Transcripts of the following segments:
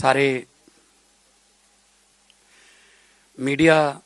ਸਾਰੇ ਮੀਡੀਆ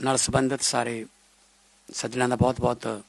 ਨਾਲ ਸੰਬੰਧਿਤ ਸਾਰੇ ਸੱਜਣਾਂ ਦਾ ਬਹੁਤ-ਬਹੁਤ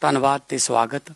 ਧੰਨਵਾਦ ਤੇ ਸਵਾਗਤ।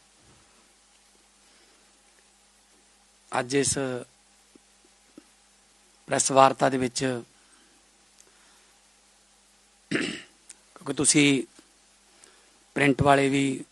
ਅੱਜ ਇਸ ਪ੍ਰੈਸ ਵਾਰਤਾ ਦੇ ਵਿੱਚ ਕਿਉਂਕਿ ਤੁਸੀਂ ਪ੍ਰਿੰਟ ਵਾਲੇ ਵੀ,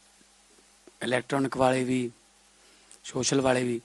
ਇਲੈਕਟ੍ਰੋਨਿਕ ਵਾਲੇ ਵੀ, ਸੋਸ਼ਲ ਵਾਲੇ ਵੀ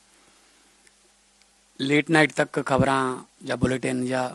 ਲੇਟ ਨਾਈਟ ਤੱਕ ਖਬਰਾਂ ਜਾਂ ਬੁਲੇਟਿਨ ਜਾਂ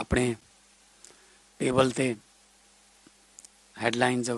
ਆਪਣੇ ਟੇਬਲ ਤੇ ਹੈਡਲਾਈਨਸ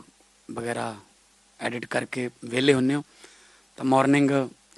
ਵਗੈਰਾ ਐਡਿਟ ਕਰਕੇ ਵਿਹਲੇ ਹੁੰਨੇ ਹੋ, ਤਾਂ ਮਾਰਨਿੰਗ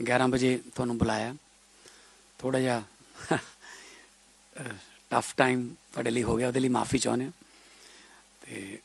11 ਵਜੇ ਤੁਹਾਨੂੰ ਬੁਲਾਇਆ। ਥੋੜਾ ਜਿਹਾ ਟਫ ਟਾਈਮ ਤੁਹਾਡੇ ਲਈ ਹੋ ਗਿਆ, ਉਹਦੇ ਲਈ ਮਾਫੀ ਚਾਹੁੰਦੇ ਹਾਂ। ਤੇ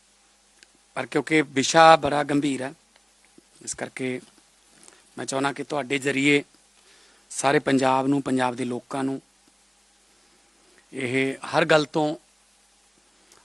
ਪਰ ਕਿਉਂਕਿ ਵਿਸ਼ਾ ਬੜਾ ਗੰਭੀਰ ਹੈ, ਇਸ ਕਰਕੇ ਮੈਂ ਚਾਹੁੰਦਾ ਕਿ ਤੁਹਾਡੇ ਜ਼ਰੀਏ ਸਾਰੇ ਪੰਜਾਬ ਨੂੰ, ਪੰਜਾਬ ਦੇ ਲੋਕਾਂ ਨੂੰ ਇਹ ਹਰ ਗੱਲ ਤੋਂ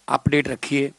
ਅਪਡੇਟ ਰੱਖੀਏ।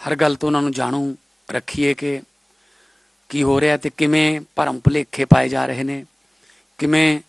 ਹਰ ਗੱਲ ਤੋਂ ਉਹਨਾਂ ਨੂੰ ਜਾਣੂ ਰੱਖੀਏ ਕਿ ਕੀ ਹੋ ਰਿਹਾ ਤੇ ਕਿਵੇਂ ਭਰਮ ਭੁਲੇਖੇ ਪਾਏ ਜਾ ਰਹੇ ਨੇ, ਕਿਵੇਂ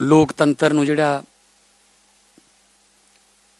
ਲੋਕਤੰਤਰ ਨੂੰ ਜਿਹੜਾ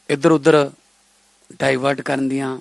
ਇੱਧਰ ਉੱਧਰ ਡਾਈਵਰਟ ਕਰਨ ਦੀਆਂ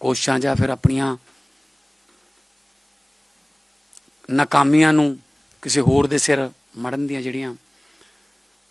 ਕੋਸ਼ਿਸ਼ਾਂ ਜਾਂ ਫਿਰ ਆਪਣੀਆਂ ਨਾਕਾਮੀਆਂ ਨੂੰ ਕਿਸੇ ਹੋਰ ਦੇ ਸਿਰ ਮੜਨ ਦੀਆਂ ਜਿਹੜੀਆਂ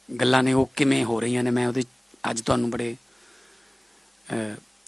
ਗੱਲਾਂ ਨੇ ਉਹ ਕਿਵੇਂ ਹੋ ਰਹੀਆਂ ਨੇ, ਮੈਂ ਉਹਦੇ ਅੱਜ ਤੁਹਾਨੂੰ ਬੜੇ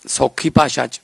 ਸੌਖੀ ਭਾਸ਼ਾ 'ਚ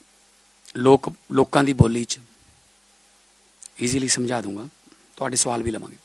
ਲੋਕ, ਲੋਕਾਂ ਦੀ ਬੋਲੀ 'ਚ ਈਜ਼ੀਲੀ ਸਮਝਾ ਦੂੰਗਾ। ਤੁਹਾਡੇ ਸਵਾਲ ਵੀ ਲਵਾਂਗੇ।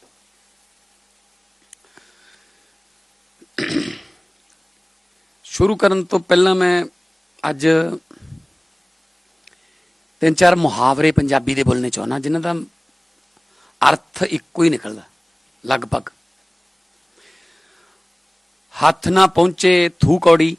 ਸ਼ੁਰੂ ਕਰਨ ਤੋਂ ਪਹਿਲਾਂ ਮੈਂ ਅੱਜ ਤਿੰਨ ਚਾਰ ਮੁਹਾਵਰੇ ਪੰਜਾਬੀ ਦੇ ਬੋਲਣੇ ਚਾਹੁੰਦਾ, ਜਿਨ੍ਹਾਂ ਦਾ ਅਰਥ ਇੱਕੋ ਹੀ ਨਿਕਲਦਾ, ਲਗਭਗ। ਹੱਥ ਨਾ ਪਹੁੰਚੇ ਥੂ ਕੌੜੀ।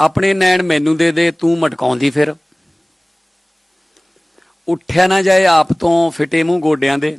ਆਪਣੇ ਨੈਣ ਮੈਨੂੰ ਦੇ ਦੇ, ਤੂੰ ਮਟਕਾਉਂਦੀ ਫਿਰ। ਉੱਠਿਆ ਨਾ ਜਾਏ ਆਪ ਤੋਂ ਫਿਟੇ ਮੂੰਹ ਗੋਡਿਆਂ ਦੇ।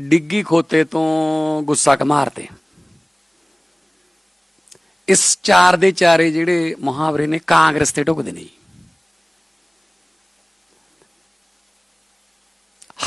ਡਿੱਗੀ ਖੋਤੇ ਤੋਂ ਗੁੱਸਾ ਕਮਾਰਦੇ ਇਸ ਚਾਰ ਦੇ ਚਾਰੇ ਜਿਹੜੇ ਮੁਹਾਵਰੇ ਨੇ ਕਾਂਗਰਸ ਤੇ ਢੁਕਦੇ ਨੇ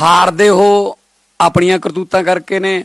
ਹਾਰਦੇ ਹੋ ਆਪਣੀਆਂ ਕਰਤੂਤਾਂ ਕਰਕੇ ਨੇ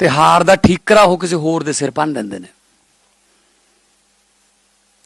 ਤੇ ਹਾਰ ਦਾ ਠੀਕਰਾ ਉਹ ਕਿਸੇ ਹੋਰ ਦੇ ਸਿਰ ਪੰਨ ਦਿੰਦੇ ਨੇ।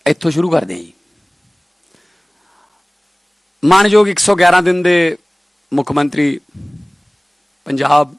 ਇੱਥੋਂ ਸ਼ੁਰੂ ਕਰਦੇ ਹਾਂ ਜੀ। ਮਾਨਯੋਗ 111 ਦਿਨ ਦੇ ਮੁੱਖ ਮੰਤਰੀ ਪੰਜਾਬ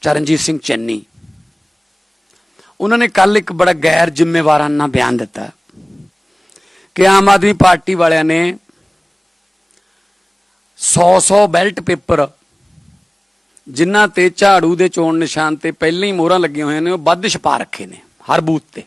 ਚਰਨਜੀਤ ਸਿੰਘ ਚੰਨੀ, ਉਹਨਾਂ ਨੇ ਕੱਲ ਇੱਕ ਬੜਾ ਗੈਰ ਜ਼ਿੰਮੇਵਾਰਾਨਾ ਬਿਆਨ ਦਿੱਤਾ ਕਿ ਆਮ ਆਦਮੀ ਪਾਰਟੀ ਵਾਲਿਆਂ ਨੇ 100-100 ਬੈਲਟ ਪੇਪਰ, ਜਿਨ੍ਹਾਂ ਤੇ ਝਾੜੂ ਦੇ ਚੋਣ ਨਿਸ਼ਾਨ ਤੇ ਪਹਿਲਾਂ ਹੀ ਮੋਹਰਾਂ ਲੱਗੀਆਂ ਹੋਈਆਂ ਨੇ, ਉਹ ਵੱਧ ਛਪਾ ਰੱਖੇ ਨੇ, ਹਰ ਬੂਥ ਤੇ।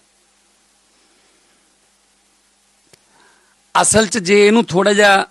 ਅਸਲ 'ਚ ਜੇ ਇਹਨੂੰ ਥੋੜਾ ਜਿਹਾ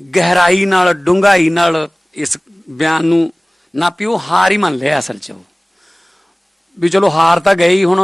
ਗਹਿਰਾਈ ਨਾਲ, ਡੂੰਘਾਈ ਨਾਲ ਇਸ ਬਿਆਨ ਨੂੰ ਨਾ ਨਾਪਿਓ ਹਾਰ ਹੀ ਮੰਨ ਲਿਆ ਅਸਲ 'ਚ ਉਹ। ਵੀ ਚਲੋ ਹਾਰ ਤਾਂ ਗਈ ਹੁਣ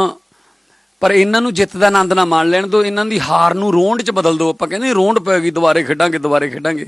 ਪਰ ਇਹਨਾਂ ਨੂੰ ਜਿੱਤ ਦਾ ਆਨੰਦ ਨਾ ਮਾਣ ਲੈਣ ਦਿਓ, ਇਹਨਾਂ ਦੀ ਹਾਰ ਨੂੰ ਰੋਂਡ 'ਚ ਬਦਲ ਦਿਓ। ਆਪਾਂ ਕਹਿੰਦੇ ਰੋਂਡ ਪੈਗੀ ਦੁਬਾਰੇ ਖੇਡਾਂਗੇ ਦੁਬਾਰੇ ਖੇਡਾਂਗੇ।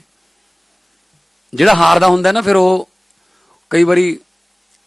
ਜਿਹੜਾ ਹਾਰਦਾ ਹੁੰਦਾ ਨਾ, ਫਿਰ ਉਹ ਕਈ ਵਾਰੀ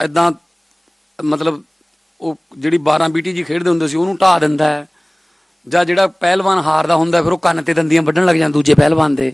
ਐਦਾਂ ਮਤਲਬ ਉਹ ਜਿਹੜੀ 12 ਬੀਟੀ ਜੀ ਖੇਡਦੇ ਹੁੰਦੇ ਸੀ, ਉਹਨੂੰ ਢਾ ਦਿੰਦਾ ਹੈ। ਜਾਂ ਜਿਹੜਾ ਪਹਿਲਵਾਨ ਹਾਰਦਾ ਹੁੰਦਾ, ਫਿਰ ਉਹ ਕੰਨ ਤੇ ਦੰਦੀਆਂ ਵੱਢਣ ਲੱਗ ਜਾਂਦਾ, ਦੂਜੇ ਪਹਿਲਵਾਨ ਦੇ।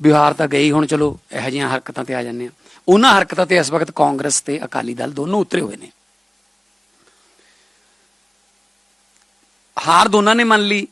ਬਿਹਾਰ ਹਾਰ ਤਾਂ ਗਈ, ਹੁਣ ਚਲੋ ਇਹੋ ਜਿਹੀਆਂ ਹਰਕਤਾਂ ਤੇ ਆ ਜਾਂਦੇ ਆ ਉਹਨਾਂ ਹਰਕਤਾਂ ਤੇ ਇਸ ਵਕਤ ਕਾਂਗਰਸ ਤੇ ਅਕਾਲੀ ਦਲ ਦੋਨੋਂ ਉਤਰੇ ਹੋਏ ਨੇ। ਹਾਰ ਦੋਨਾਂ ਨੇ ਮੰਨ ਲਈ।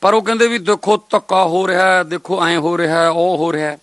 ਪਰ ਉਹ ਕਹਿੰਦੇ ਵੀ ਦੇਖੋ ਧੱਕਾ ਹੋ ਰਿਹਾ ਹੈ, ਦੇਖੋ ਐ ਹੋ ਰਿਹਾ ਹੈ, ਉਹ ਹੋ ਰਿਹਾ ਹੈ।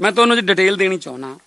ਮੈਂ ਤੁਹਾਨੂੰ ਜੀ ਡਿਟੇਲ ਦੇਣੀ ਚਾਹੁੰਦਾ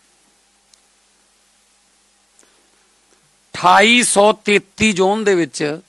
2833 ਜ਼ੋਨ ਦੇ ਵਿੱਚ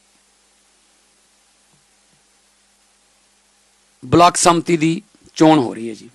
ਬਲਾਕ ਸੰਮਤੀ ਦੀ ਚੋਣ ਹੋ ਰਹੀ ਹੈ ਜੀ।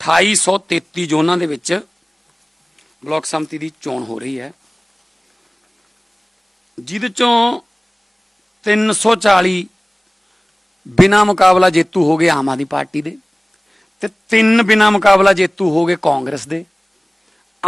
2833 ਜ਼ੋਨਾਂ ਦੇ ਵਿੱਚ ਬਲਾਕ ਸੰਮਤੀ ਦੀ ਚੋਣ ਹੋ ਰਹੀ ਹੈ। ਜਿਹਦੇ ਚੋਂ 340 ਬਿਨਾ ਮੁਕਾਬਲਾ ਜੇਤੂ ਹੋ ਗਏ ਆਮ ਆਦਮੀ ਪਾਰਟੀ ਦੇ ਤੇ ਤਿੰਨ ਬਿਨਾ ਮੁਕਾਬਲਾ ਜੇਤੂ ਹੋ ਗਏ ਕਾਂਗਰਸ ਦੇ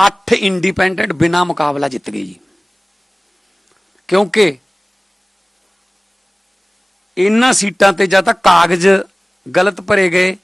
8 ਇੰਡੀਪੈਂਡੈਂਟ ਬਿਨਾ ਮੁਕਾਬਲਾ ਜਿੱਤ ਗਏ ਜੀ। ਕਿਉਂਕਿ ਇਹਨਾਂ ਸੀਟਾਂ ਤੇ ਜਾਂ ਤਾਂ ਕਾਗਜ਼ ਗਲਤ ਭਰੇ ਗਏ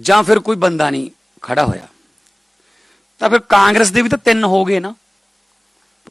ਜਾਂ ਫਿਰ ਕੋਈ ਬੰਦਾ ਨਹੀਂ ਖੜਾ ਹੋਇਆ। ਤਾਂ ਫਿਰ ਕਾਂਗਰਸ ਦੇ ਵੀ ਤਾਂ ਤਿੰਨ ਹੋ ਗਏ ਨਾ।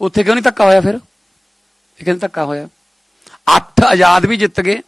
ਉੱਥੇ ਕਿਉਂ ਨਹੀਂ ਧੱਕਾ ਹੋਇਆ ਫਿਰ? ਇਹ ਕਹਿੰਦੇ ਧੱਕਾ ਹੋਇਆ। ਅੱਠ ਆਜ਼ਾਦ ਵੀ ਜਿੱਤ ਗਏ।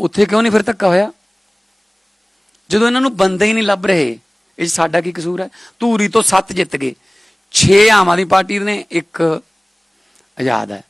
ਉੱਥੇ ਕਿਉਂ ਨਹੀਂ ਫਿਰ ਧੱਕਾ ਹੋਇਆ? ਜਦੋਂ ਇਹਨਾਂ ਨੂੰ ਬੰਦੇ ਹੀ ਨਹੀਂ ਲੱਭ ਰਹੇ, ਇਹ 'ਚ ਸਾਡਾ ਕੀ ਕਸੂਰ ਹੈ? ਧੂਰੀ ਤੋਂ 7 ਜਿੱਤ ਗਏ। 6 ਆਮ ਆਦਮੀ ਪਾਰਟੀ ਨੇ, ਇੱਕ ਆਜ਼ਾਦ ਹੈ।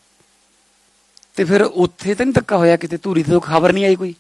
ਤੇ ਫਿਰ ਉੱਥੇ ਤਾਂ ਨਹੀਂ ਧੱਕਾ ਹੋਇਆ ਕਿਤੇ? ਧੂਰੀ ਤੋਂ ਖਬਰ ਨਹੀਂ ਆਈ ਕੋਈ।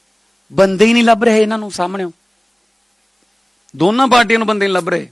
ਬੰਦੇ ਹੀ ਨਹੀਂ ਲੱਭ ਰਹੇ ਇਹਨਾਂ ਨੂੰ ਸਾਹਮਣੇ। ਦੋਨਾਂ ਪਾਰਟੀਆਂ ਨੂੰ ਬੰਦੇ ਨਹੀਂ ਲੱਭ ਰਹੇ।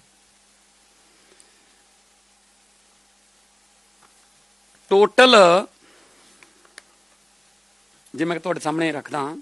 ਟੋਟਲ ਜੇ ਮੈਂ ਤੁਹਾਡੇ ਸਾਹਮਣੇ ਰੱਖਦਾ ਹਾਂ,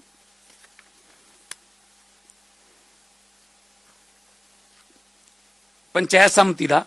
ਪੰਚਾਇਤ ਸਮਿਤੀ ਦਾ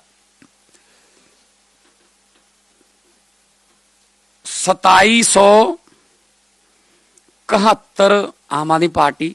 2771 Aam Aadmi party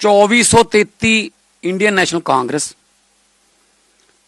2433 Indian national Congress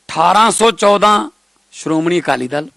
1814 Shiromani Akali Dal.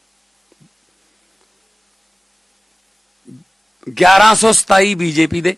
1127 BJP ਦੇ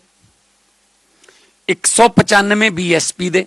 195 ਬੀਐਸਪੀ ਦੇ।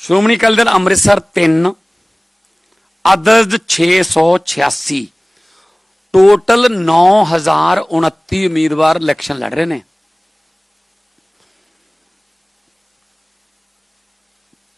ਸ਼੍ਰੋਮਣੀ ਅਕਾਲੀ ਦਲ ਅੰਮ੍ਰਿਤਸਰ 3 ਅਦਰਜ 686 ਟੋਟਲ 9029 ਉਮੀਦਵਾਰ ਇਲੈਕਸ਼ਨ ਲੜ ਰਹੇ ਨੇ।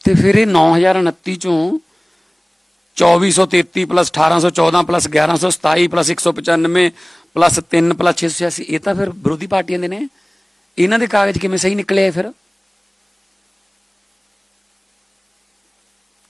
ਤੇ ਫਿਰ ਇਹ 9029 ਚੋਂ 2433 plus 1814 plus 1127 plus 195 plus 3 plus 686 ਇਹ ਤਾਂ ਫਿਰ ਵਿਰੋਧੀ ਪਾਰਟੀਆਂ ਦੇ ਨੇ ਇਹਨਾਂ ਦੇ ਕਾਗਜ਼ ਕਿਵੇਂ ਸਹੀ ਨਿਕਲੇ ਫਿਰ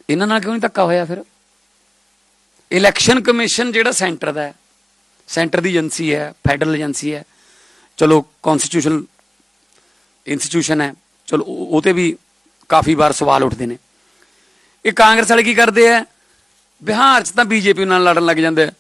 ਇਹਨਾਂ ਨਾਲ ਕਿਉਂ ਨਹੀਂ ਧੱਕਾ ਹੋਇਆ ਫਿਰ ਇਲੈਕਸ਼ਨ ਕਮਿਸ਼ਨ ਜਿਹੜਾ ਸੈਂਟਰ ਦਾ ਹੈ ਸੈਂਟਰ ਦੀ ਏਜੰਸੀ ਹੈ ਫੈਡਰਲ ਏਜੰਸੀ ਹੈ ਚਲੋ ਕਨਸਟੀਟਿਊਸ਼ਨਲ ਇੰਸਟੀਟਿਊਸ਼ਨ ਹੈ ਚਲੋ ਉਹ ਉਹ ਤੇ ਵੀ ਕਾਫੀ ਵਾਰ ਸਵਾਲ ਉੱਠਦੇ ਨੇ ਇਹ ਕਾਂਗਰਸ ਵਾਲੇ ਕੀ ਕਰਦੇ ਆ ਬਿਹਾਰ 'ਚ ਤਾਂ ਬੀਜੇਪੀ ਨਾਲ ਲੜਨ ਲੱਗ ਜਾਂਦੇ ਆ।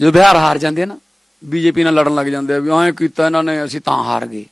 ਜਦੋਂ ਬਿਹਾਰ ਹਾਰ ਜਾਂਦੇ ਆ ਨਾ, ਬੀਜੇਪੀ ਨਾਲ ਲੜਨ ਲੱਗ ਜਾਂਦੇ ਆ ਵੀ ਐਂ ਕੀਤਾ ਇਹਨਾਂ ਨੇ, ਅਸੀਂ ਤਾਂ ਹਾਰ ਗਏ।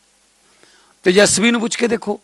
ਤੇਜਸਵੀ ਨੂੰ ਪੁੱਛ ਕੇ ਦੇਖੋ।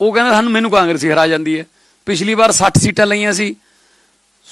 ਉਹ ਕਹਿੰਦਾ ਸਾਨੂੰ, ਮੈਨੂੰ ਕਾਂਗਰਸੀ ਹਰਾ ਜਾਂਦੀ ਹੈ। ਪਿਛਲੀ ਵਾਰ 60 ਸੀਟਾਂ ਲਈਆਂ ਸੀ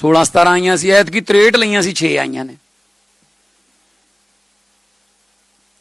16 17 ਆਈਆਂ ਸੀ, ਐਤਕੀ 63 ਲਈਆਂ ਸੀ 6 ਆਈਆਂ ਨੇ।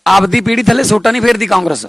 ਆਪਦੀ ਪੀੜੀ ਥੱਲੇ ਸੋਟਾ ਨਹੀਂ ਫੇਰਦੀ ਕਾਂਗਰਸ।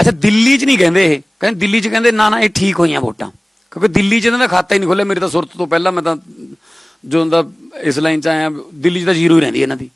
ਅੱਛਾ, ਦਿੱਲੀ 'ਚ ਨਹੀਂ ਕਹਿੰਦੇ ਇਹ। ਕਹਿੰਦੇ ਦਿੱਲੀ 'ਚ ਕਹਿੰਦੇ, ਨਾ ਨਾ, ਇਹ ਠੀਕ ਹੋਈਆਂ ਵੋਟਾਂ। ਕਿਉਂਕਿ ਦਿੱਲੀ 'ਚ ਇਹਨਾਂ ਦਾ ਖਾਤਾ ਹੀ ਨਹੀਂ ਖੁੱਲਿਆ ਮੇਰੇ ਤਾਂ ਸੁਰਤ ਤੋਂ ਪਹਿਲਾਂ ਮੈਂ ਤਾਂ ਜਦੋਂ ਦਾ ਇਸ ਲਾਈਨ 'ਚ ਆਇਆ, ਦਿੱਲੀ 'ਚ ਤਾਂ ਜ਼ੀਰੋ ਹੀ ਰਹਿੰਦੀ ਇਹਨਾਂ ਦੀ।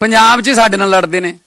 ਪੰਜਾਬ 'ਚ ਸਾਡੇ ਨਾਲ ਲੜਦੇ ਨੇ।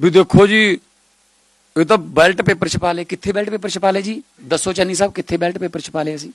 ਵੀ ਦੇਖੋ ਜੀ, ਇਹ ਤਾਂ ਬੈਲਟ ਪੇਪਰ ਛਪਾ ਲਏ। ਕਿੱਥੇ ਬੈਲਟ ਪੇਪਰ ਛਪਾ ਲਏ ਜੀ? ਦੱਸੋ ਚੰਨੀ ਸਾਹਿਬ, ਕਿੱਥੇ ਬੈਲਟ ਪੇਪਰ ਛਪਾ ਲਏ ਅਸੀਂ?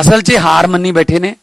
ਅਸਲ 'ਚ ਹਾਰ ਮੰਨੀ ਬੈਠੇ ਨੇ।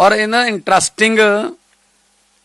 ਔਰ ਇਹਨਾਂ ਇੰਟਰਸਟਿੰਗ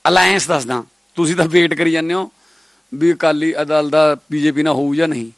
ਅਲਾਈਅੰਸ ਦੱਸਦਾ। ਤੁਸੀਂ ਤਾਂ ਵੇਟ ਕਰੀ ਜਾਂਦੇ ਹੋ ਵੀ ਅਕਾਲੀ ਅਦਲ ਦਾ ਬੀਜੇਪੀ ਨਾਲ ਹੋਊ ਜਾਂ ਨਹੀਂ।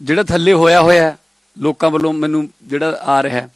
ਜਿਹੜਾ ਥੱਲੇ ਹੋਇਆ ਹੋਇਆ ਲੋਕਾਂ ਵੱਲੋਂ ਮੈਨੂੰ ਜਿਹੜਾ ਆ ਰਿਹਾ ਹੈ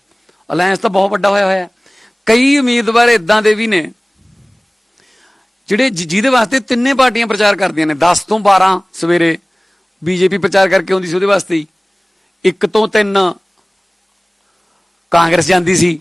ਅਲਾਈਅੰਸ ਤਾਂ ਬਹੁਤ ਵੱਡਾ ਹੋਇਆ ਹੋਇਆ ਕਈ ਉਮੀਦਵਾਰ ਇਦਾਂ ਦੇ ਵੀ ਨੇ, ਜਿਹੜੇ ਜਿਹਦੇ ਵਾਸਤੇ ਤਿੰਨੇ ਪਾਰਟੀਆਂ ਪ੍ਰਚਾਰ ਕਰਦੀਆਂ ਨੇ। 10 ਤੋਂ 12 ਸਵੇਰੇ ਬੀਜੇਪੀ ਪ੍ਰਚਾਰ ਕਰਕੇ ਆਉਂਦੀ ਸੀ ਉਹਦੇ ਵਾਸਤੇ ਹੀ। 1 ਤੋਂ ਤਿੰਨ ਕਾਂਗਰਸ ਜਾਂਦੀ ਸੀ,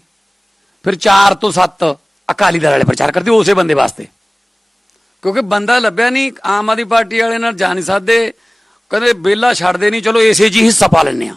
ਫਿਰ 4 ਤੋਂ 7 ਅਕਾਲੀ ਦਲ ਵਾਲੇ ਪ੍ਰਚਾਰ ਕਰਦੇ ਉਸੇ ਬੰਦੇ ਵਾਸਤੇ। ਕਿਉਂਕਿ ਬੰਦਾ ਲੱਭਿਆ ਨਹੀਂ, ਆਮ ਆਦਮੀ ਪਾਰਟੀ ਵਾਲੇ ਨਾਲ ਜਾ ਨਹੀਂ ਸਕਦੇ। ਕਹਿੰਦੇ ਬੇਲਾ ਛੱਡਦੇ ਨਹੀਂ, ਚਲੋ ਇਸੇ ਜੀ ਹਿੱਸਾ ਪਾ ਲੈਣੇ ਆ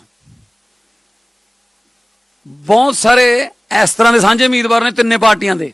ਬਹੁਤ ਸਾਰੇ ਇਸ ਤਰ੍ਹਾਂ ਦੇ ਸਾਂਝੇ ਉਮੀਦਵਾਰ ਨੇ ਤਿੰਨੇ ਪਾਰਟੀਆਂ ਦੇ।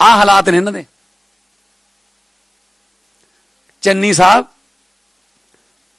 ਆ ਹਾਲਾਤ ਨੇ ਇਹਨਾਂ ਦੇ। ਚੰਨੀ ਸਾਹਿਬ,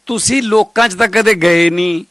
ਤੁਸੀਂ ਲੋਕਾਂ 'ਚ ਤਾਂ ਕਦੇ ਗਏ ਨਹੀਂ,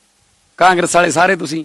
ਕਾਂਗਰਸ ਵਾਲੇ ਸਾਰੇ ਤੁਸੀਂ।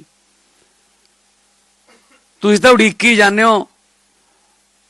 ਤੁਸੀਂ ਤਾਂ ਉਡੀਕੀ ਜਾਂਦੇ ਹੋ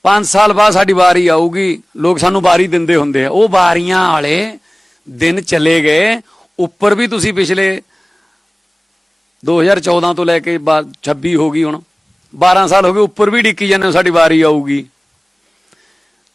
5 ਸਾਲ ਬਾਅਦ ਸਾਡੀ ਵਾਰੀ ਆਊਗੀ, ਲੋਕ ਸਾਨੂੰ ਵਾਰੀ ਦਿੰਦੇ ਹੁੰਦੇ ਆ। ਉਹ ਵਾਰੀਆਂ ਵਾਲੇ ਦਿਨ ਚਲੇ ਗਏ। ਉੱਪਰ ਵੀ ਤੁਸੀਂ ਪਿਛਲੇ 2014 ਤੋਂ ਲੈ ਕੇ 26 ਹੋ ਗਈ ਹੁਣ। 12 ਸਾਲ ਹੋ ਗਏ, ਉੱਪਰ ਵੀ ਡਿੱਕੀ ਜਾਂਦੇ ਸਾਡੀ ਵਾਰੀ ਆਊਗੀ।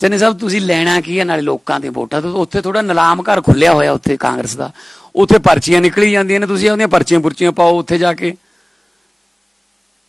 ਚੰਨੀ ਸਾਹਿਬ, ਤੁਸੀਂ ਲੈਣਾ ਕੀ ਹੈ ਨਾਲੇ ਲੋਕਾਂ ਦੇ ਵੋਟਾਂ ਤੋਂ ਉੱਥੇ ਥੋੜਾ ਨਿਲਾਮ ਘਰ ਖੁੱਲਿਆ ਹੋਇਆ ਉੱਥੇ ਕਾਂਗਰਸ ਦਾ। ਉੱਥੇ ਪਰਚੀਆਂ ਨਿਕਲੀ ਜਾਂਦੀਆਂ ਨੇ, ਤੁਸੀਂ ਉਹਦੀਆਂ ਪਰਚੀਆਂ ਪੁਰਚੀਆਂ ਪਾਓ ਉੱਥੇ ਜਾ ਕੇ।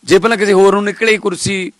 ਜੇ ਪਹਿਲਾਂ ਕਿਸੇ ਹੋਰ ਨੂੰ ਨਿਕਲੇ ਕੁਰਸੀ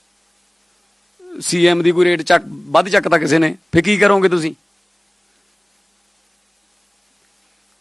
ਸੀਐਮ ਦੀ ਕੋਈ ਰੇਟ ਚੱਕ, ਵੱਧ ਚੱਕਦਾ ਕਿਸੇ ਨੇ ਫੇ ਕੀ ਕਰੋਗੇ ਤੁਸੀਂ?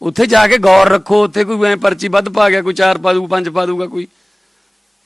ਉੱਥੇ ਜਾ ਕੇ ਗੌਰ ਰੱਖੋ, ਉੱਥੇ ਕੋਈ ਐ ਪਰਚੀ ਵੱਧ ਪਾ ਗਿਆ, ਕੋਈ ਚਾਰ ਪਾ ਦੂਗਾ ਪੰਜ ਪਾ ਦੂਗਾ ਕੋਈ।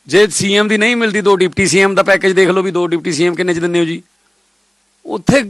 ਜੇ ਸੀਐਮ ਦੀ ਨਹੀਂ ਮਿਲਦੀ, ਦੋ ਡਿਪਟੀ ਸੀਐਮ ਦਾ ਪੈਕੇਜ ਦੇਖ ਲਓ ਵੀ ਦੋ ਡਿਪਟੀ ਸੀਐਮ ਕਿੰਨੇ ਚ ਦਿੰਦੇ ਹੋ ਜੀ। ਉੱਥੇ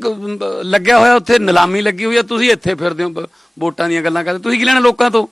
ਲੱਗਿਆ ਹੋਇਆ, ਉੱਥੇ ਨਿਲਾਮੀ ਲੱਗੀ ਹੋਈ ਆ, ਤੁਸੀਂ ਇੱਥੇ ਫਿਰਦੇ ਹੋ ਵੋਟਾਂ ਦੀਆਂ ਗੱਲਾਂ ਕਰਦੇ ਤੁਸੀਂ ਕੀ ਲੈਣਾ ਲੋਕਾਂ ਤੋਂ?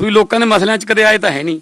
ਤੁਸੀਂ ਲੋਕਾਂ ਦੇ ਮਸਲਿਆਂ 'ਚ ਕਦੇ ਆਏ ਤਾਂ ਹੈ ਨਹੀਂ।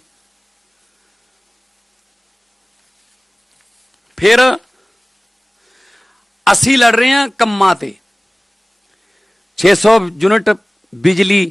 ਫਿਰ ਅਸੀਂ ਲੜ ਰਹੇ ਹਾਂ ਕੰਮਾਂ ਤੇ। 600 ਯੂਨਿਟ ਬਿਜਲੀ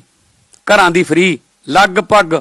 ਘਰਾਂ ਦੀ ਫ੍ਰੀ ਲਗਭਗ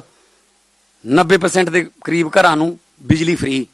90% ਦੇ ਕਰੀਬ ਘਰਾਂ ਨੂੰ ਬਿਜਲੀ ਫ੍ਰੀ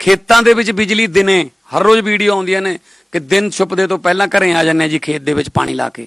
ਖੇਤਾਂ ਦੇ ਵਿੱਚ ਬਿਜਲੀ ਦਿਨੇ, ਹਰ ਰੋਜ਼ ਵੀਡੀਓ ਆਉਂਦੀਆਂ ਨੇ ਕਿ ਦਿਨ ਛੁਪਦੇ ਤੋਂ ਪਹਿਲਾਂ ਘਰੇ ਆ ਜਾਂਦੇ ਆ ਜੀ ਖੇਤ ਦੇ ਵਿੱਚ ਪਾਣੀ ਲਾ ਕੇ।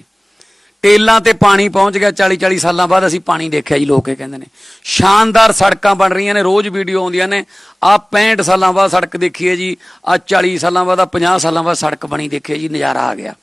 ਟੇਲਾਂ ਤੇ ਪਾਣੀ ਪਹੁੰਚ ਗਿਆ 40 40 ਸਾਲਾਂ ਬਾਅਦ ਅਸੀਂ ਪਾਣੀ ਦੇਖਿਆ ਜੀ, ਲੋਕ ਇਹ ਕਹਿੰਦੇ ਨੇ। ਸ਼ਾਨਦਾਰ ਸੜਕਾਂ ਬਣ ਰਹੀਆਂ ਨੇ, ਰੋਜ਼ ਵੀਡੀਓ ਆਉਂਦੀਆਂ ਨੇ। ਆ 65 ਸਾਲਾਂ ਬਾਅਦ ਸੜਕ ਦੇਖੀ ਹੈ ਜੀ, ਆ 40 ਸਾਲਾਂ ਬਾਅਦ, ਆ 50 ਸਾਲਾਂ ਬਾਅਦ ਸੜਕ ਬਣੀ ਦੇਖੀ ਹੈ ਜੀ, ਨਜ਼ਾਰਾ ਆ ਗਿਆ।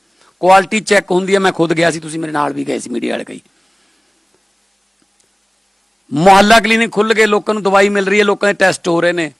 ਕੁਆਲਿਟੀ ਚੈੱਕ ਹੁੰਦੀ ਹੈ ਮੈਂ ਖੁਦ ਗਿਆ ਸੀ, ਤੁਸੀਂ ਮੇਰੇ ਨਾਲ ਵੀ ਗਏ ਸੀ ਮੀਡੀਆ ਵਾਲੇ ਕਈ। ਮੁਹੱਲਾ ਕਲੀਨਿਕ ਖੁੱਲ ਗਏ, ਲੋਕਾਂ ਨੂੰ ਦਵਾਈ ਮਿਲ ਰਹੀ ਹੈ, ਲੋਕਾਂ ਦੇ ਟੈਸਟ ਹੋ ਰਹੇ ਨੇ।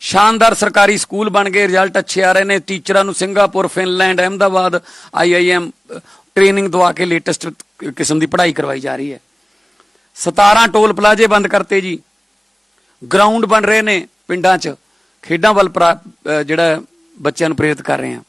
ਸ਼ਾਨਦਾਰ ਸਰਕਾਰੀ ਸਕੂਲ ਬਣ ਗਏ, ਰਿਜ਼ਲਟ ਅੱਛੇ ਆ ਰਹੇ ਨੇ, ਟੀਚਰਾਂ ਨੂੰ Singapore, Finland, Ahmedabad IIM training ਦਵਾ ਕੇ ਲੇਟੈਸਟ ਕਿਸਮ ਦੀ ਪੜ੍ਹਾਈ ਕਰਵਾਈ ਜਾ ਰਹੀ ਹੈ। 17 ਟੋਲ ਪਲਾਜ਼ੇ ਬੰਦ ਕਰਤੇ ਜੀ। ਗਰਾਊਂਡ ਬਣ ਰਹੇ ਨੇ ਪਿੰਡਾਂ 'ਚ। ਖੇਡਾਂ ਵੱਲ ਪ੍ਰਾ- ਜਿਹੜਾ ਬੱਚਿਆਂ ਨੂੰ ਪ੍ਰੇਰਿਤ ਕਰ ਰਹੇ ਹਾਂ।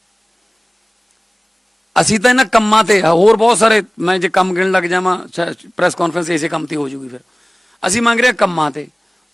ਅਸੀਂ ਤਾਂ ਇਹਨਾਂ ਕੰਮਾਂ ਤੇ ਹੋਰ ਬਹੁਤ ਸਾਰੇ ਮੈਂ ਜੇ ਕੰਮ ਗਿਣ ਲੱਗ ਜਾਵਾਂ ਪ੍ਰੈਸ ਕਾਨਫਰੰਸ ਇਸੇ ਕੰਮ ਤੇ ਹੋ ਜੂਗੀ ਫਿਰ। ਅਸੀਂ ਮੰਗ ਰਹੇ ਹਾਂ ਕੰਮਾਂ ਤੇ।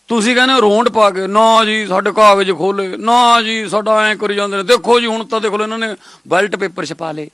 ਤੁਸੀਂ ਕਹਿੰਦੇ ਹੋ ਰੋਂਡ ਪਾ ਕੇ, ਨਾ ਜੀ ਸਾਡੇ ਕਾਗਜ਼ ਖੋਲੇ ਨਾ ਜੀ ਸਾਡਾ ਐ ਕਰੀ ਜਾਂਦੇ ਨੇ। ਦੇਖੋ ਜੀ, ਹੁਣ ਤਾਂ ਦੇਖ ਲਓ ਇਹਨਾਂ ਨੇ ਬੈਲਟ ਪੇਪਰ ਛਪਾ ਲਏ।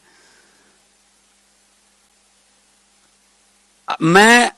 ਮੈਂ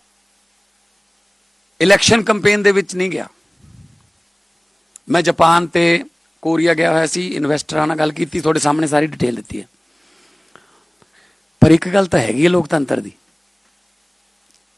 ਇਲੈਕਸ਼ਨ ਕੈਂਪੇਨ ਦੇ ਵਿੱਚ ਨਹੀਂ ਗਿਆ। ਮੈਂ ਜਾਪਾਨ ਤੇ ਕੋਰੀਆ ਗਿਆ ਹੋਇਆ ਸੀ ਇਨਵੈਸਟਰਾਂ ਨਾਲ ਗੱਲ ਕੀਤੀ, ਤੁਹਾਡੇ ਸਾਹਮਣੇ ਸਾਰੀ ਡਿਟੇਲ ਦਿੱਤੀ ਹੈ। ਪਰ ਇੱਕ ਗੱਲ ਤਾਂ ਹੈਗੀ ਹੈ ਲੋਕਤੰਤਰ ਦੀ।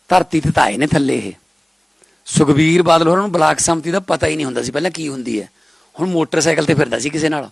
ਧਰਤੀ ਤੇ ਤਾਂ ਆਏ ਨੇ ਥੱਲੇ ਇਹ। ਸੁਖਬੀਰ ਬਾਦਲ ਹੋਰਾਂ ਨੂੰ ਬਲਾਕ ਸੰਮਤੀ ਦਾ ਪਤਾ ਹੀ ਨਹੀਂ ਹੁੰਦਾ ਸੀ, ਪਹਿਲਾਂ ਕੀ ਹੁੰਦੀ ਹੈ। ਹੁਣ ਮੋਟਰਸਾਈਕਲ ਤੇ ਫਿਰਦਾ ਸੀ ਕਿਸੇ ਨਾਲ।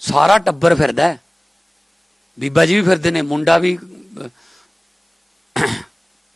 ਸਾਰਾ ਟੱਬਰ ਫਿਰਦਾ ਹੈ। ਬੀਬਾ ਜੀ ਵੀ ਫਿਰਦੇ ਨੇ, ਮੁੰਡਾ ਵੀ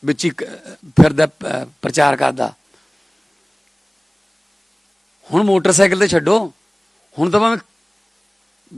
ਵਿੱਚ ਹੀ ਫਿਰਦਾ ਪ੍ਰਚਾਰ ਕਰਦਾ। ਹੁਣ ਮੋਟਰਸਾਈਕਲ ਤੇ ਛੱਡੋ। ਹੁਣ ਤਾਂ ਭਾਵੇਂ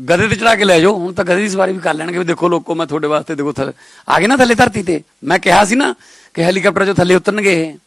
ਗਧੇ ਤੇ ਚੜਾ ਕੇ ਲੈ ਜਾਓ, ਹੁਣ ਤਾਂ ਗਧੇ ਦੀ ਸਵਾਰੀ ਵੀ ਕਰ ਲੈਣਗੇ ਵੀ ਦੇਖੋ ਲੋਕੋ, ਮੈਂ ਤੁਹਾਡੇ ਵਾਸਤੇ ਦੇਖੋ ਥੱਲੇ, ਆ ਗਏ ਨਾ ਥੱਲੇ ਧਰਤੀ ਤੇ। ਮੈਂ ਕਿਹਾ ਸੀ ਨਾ ਕਿ ਹੈਲੀਕਾਪਟਰ ਚੋਂ ਥੱਲੇ ਉਤਰਨਗੇ ਇਹ।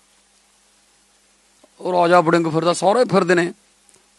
ਉਹ ਰਾਜਾ ਬੜਿੰਗ ਫਿਰਦਾ, ਸਾਰੇ ਫਿਰਦੇ ਨੇ।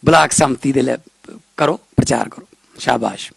ਬਲਾਕ ਸੰਮਤੀ ਦੇ ਲੈ, ਕਰੋ, ਪ੍ਰਚਾਰ ਕਰੋ। ਸ਼ਾਬਾਸ਼।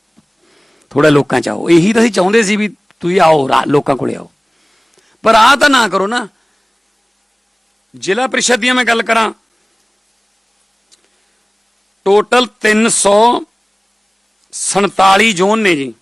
ਥੋੜਾ ਲੋਕਾਂ ਚ ਆਓ। ਇਹੀ ਤਾਂ ਅਸੀਂ ਚਾਹੁੰਦੇ ਸੀ ਵੀ ਤੁਸੀਂ ਆਓ, ਰਾ- ਲੋਕਾਂ ਕੋਲੇ ਆਓ। ਪਰ ਆ ਤਾਂ ਨਾ ਕਰੋ ਨਾ। ਜ਼ਿਲ੍ਹਾ ਪ੍ਰੀਸ਼ਦ ਦੀਆਂ ਮੈਂ ਗੱਲ ਕਰਾਂ। ਟੋਟਲ 347 ਜ਼ੋਨ ਨੇ ਜੀ।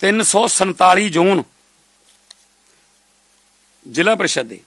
347 ਜ਼ੋਨ ਜ਼ਿਲ੍ਹਾ ਪ੍ਰੀਸ਼ਦ ਦੇ।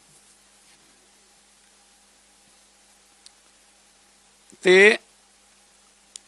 ਤੇ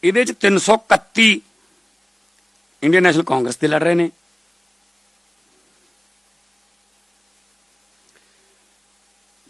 ਇਹਦੇ ਚ 331 ਇੰਡੀਅਨ ਨੈਸ਼ਨਲ ਕਾਂਗਰਸ ਦੇ ਲੜ ਰਹੇ ਨੇ।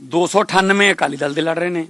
ਦੋ ਸੌ ਅਠਾਨਵੇਂ ਅਕਾਲੀ ਦਲ ਦੇ ਲੜ ਰਹੇ ਨੇ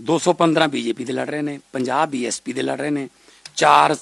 215 ਬੀਜੇਪੀ ਦੇ ਲੜ ਰਹੇ ਨੇ 50 ਬੀਐਸਪੀ ਦੇ ਲੜ ਰਹੇ ਨੇ 4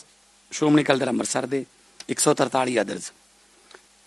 ਸ਼੍ਰੋਮਣੀ ਅਕਾਲੀ ਦਲ ਅੰਮ੍ਰਿਤਸਰ ਦੇ 143 ਅਦਰਸ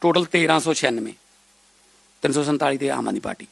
ਟੋਟਲ 1396 347 ਤੇ ਆਮ ਆਦਮੀ ਪਾਰਟੀ।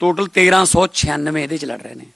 ਟੋਟਲ 1396 ਇਹਦੇ ਚ ਲੜ ਰਹੇ ਨੇ।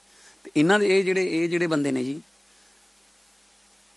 ਤੇ ਇਹਨਾਂ ਦੇ ਇਹ ਜਿਹੜੇ ਇਹ ਜਿਹੜੇ ਬੰਦੇ ਨੇ ਜੀ,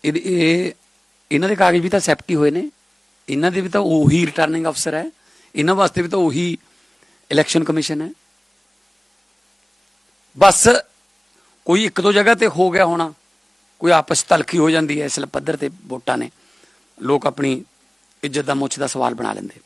ਇਹਦੇ- ਇਹ, ਇਹਨਾਂ ਦੇ ਕਾਗਜ਼ ਵੀ ਤਾਂ ਸੈਪਟੀ ਹੋਏ ਨੇ। ਇਹਨਾਂ ਦੇ ਵੀ ਤਾਂ ਉਹੀ ਰਿਟਰਨਿੰਗ ਅਫਸਰ ਹੈ। ਇਹਨਾਂ ਵਾਸਤੇ ਵੀ ਤਾਂ ਉਹੀ ਇਲੈਕਸ਼ਨ ਕਮਿਸ਼ਨ ਹੈ। ਬਸ ਕੋਈ ਇੱਕ ਦੋ ਜਗ੍ਹਾ ਤੇ ਹੋ ਗਿਆ ਹੋਣਾ, ਕੋਈ ਆਪਸ ਤਲਖੀ ਹੋ ਜਾਂਦੀ ਹੈ ਇਸ ਲ- ਪੱਧਰ ਤੇ ਵੋਟਾਂ ਨੇ। ਲੋਕ ਆਪਣੀ ਇੱਜ਼ਤ ਦਾ ਮੁੱਛ ਦਾ ਸਵਾਲ ਬਣਾ ਲੈਂਦੇ।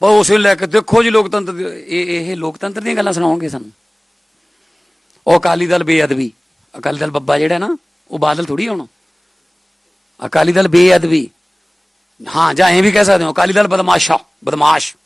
ਪਰ ਉਸ ਨੂੰ ਲੈ ਕੇ ਦੇਖੋ ਜੀ ਲੋਕਤੰਤਰ ਇਹ ਇਹ ਲੋਕਤੰਤਰ ਦੀਆਂ ਗੱਲਾਂ ਸੁਣਾਉਣਗੇ ਸਾਨੂੰ? ਉਹ ਅਕਾਲੀ ਦਲ ਬੇਅਦਬੀ, ਅਕਾਲੀ ਦਲ ਬੱਬਾ ਜਿਹੜਾ ਨਾ, ਉਹ ਬਾਦਲ ਥੋੜੀ ਹੁਣ। ਅਕਾਲੀ ਦਲ ਬੇਅਦਬੀ। ਹਾਂ, ਜਾਂ ਐਂ ਵੀ ਕਹਿ ਸਕਦੇ ਹੋ, ਅਕਾਲੀ ਦਲ ਬਦਮਾਸ਼ਾ, ਬਦਮਾਸ਼।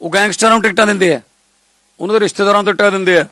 ਉਹ ਗੈਂਗਸਟਰਾਂ ਨੂੰ ਟਿਕਟਾਂ ਦਿੰਦੇ ਆ। ਉਹਨਾਂ ਦੇ ਰਿਸ਼ਤੇਦਾਰਾਂ ਨੂੰ ਟਿਕਟਾਂ ਦਿੰਦੇ ਆ।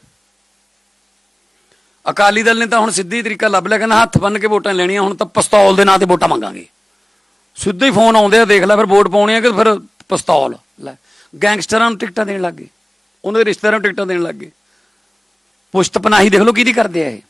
ਅਕਾਲੀ ਦਲ ਨੇ ਤਾਂ ਹੁਣ ਸਿੱਧੀ ਤਰੀਕਾ ਲੱਭ ਲਿਆ, ਕਹਿੰਦਾ ਹੱਥ ਬੰਨ ਕੇ ਵੋਟਾਂ ਲੈਣੀਆਂ, ਹੁਣ ਤਾਂ ਪਿਸਤੌਲ ਦੇ ਨਾਂ ਤੇ ਵੋਟਾਂ ਮੰਗਾਂਗੇ। ਸਿੱਧੇ ਹੀ ਫੋਨ ਆਉਂਦੇ ਆ, ਦੇਖ ਲੈ ਫਿਰ ਵੋਟ ਪਾਉਣੀ ਆ ਕਿ ਫਿਰ ਪਿਸਤੌਲ, ਲੈ। ਗੈਂਗਸਟਰਾਂ ਨੂੰ ਟਿਕਟਾਂ ਦੇਣ ਲੱਗ ਗਏ। ਉਹਨਾਂ ਦੇ ਰਿਸ਼ਤੇਦਾਰਾਂ ਨੂੰ ਟਿਕਟਾਂ ਦੇਣ ਲੱਗ ਗਏ। ਪੁਸ਼ਤ ਪਨਾਹੀ ਦੇਖ ਲਓ ਕਿਹਦੀ ਕਰਦੇ ਆ ਇਹ।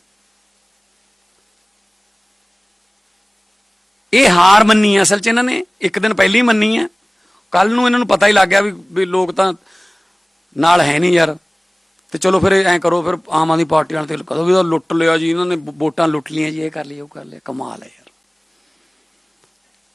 ਇਹ ਹਾਰ ਮੰਨੀ ਹੈ ਅਸਲ 'ਚ ਇਹਨਾਂ ਨੇ, ਇੱਕ ਦਿਨ ਪਹਿਲਾਂ ਹੀ ਮੰਨੀ ਹੈ ਕੱਲ ਨੂੰ ਇਹਨਾਂ ਨੂੰ ਪਤਾ ਹੀ ਲੱਗ ਗਿਆ ਵੀ ਲੋਕ ਤਾਂ ਨਾਲ ਹੈ ਨਹੀਂ ਯਾਰ। ਤੇ ਚਲੋ ਫਿਰ ਐਂ ਕਰੋ, ਫਿਰ ਆਮ ਆਦਮੀ ਪਾਰਟੀ ਵਾਲਿਆਂ ਤੇ ਕਦੋਂ ਵੀ ਤਾਂ ਲੁੱਟ ਲਿਆ ਜੀ, ਇਹਨਾਂ ਨੇ ਵੋਟਾਂ ਲੁੱਟ ਲੀਆਂ ਜੀ, ਇਹ ਕਰ ਲਿਆ ਉਹ ਕਰ ਲਿਆ ਕਮਾਲ ਹੈ ਯਾਰ।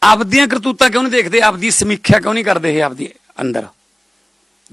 ਆਪਦੀਆਂ ਕਰਤੂਤਾਂ ਕਿਉਂ ਨਹੀਂ ਦੇਖਦੇ? ਆਪਦੀ ਸਮੀਖਿਆ ਕਿਉਂ ਨਹੀਂ ਕਰਦੇ ਇਹ ਆਪਦੀ ਅੰਦਰ?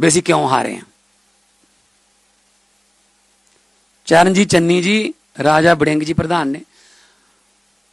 ਵੀ ਅਸੀਂ ਕਿਉਂ ਹਾਰੇ ਹਾਂ? ਚਰਨਜੀਤ ਚੰਨੀ ਜੀ, ਰਾਜਾ ਬੜਿੰਗ ਜੀ ਪ੍ਰਧਾਨ ਨੇ।